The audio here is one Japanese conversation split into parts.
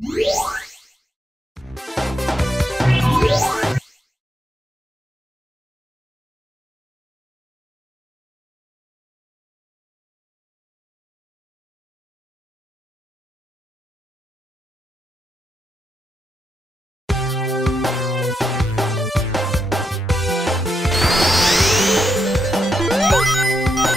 Yeah.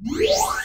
You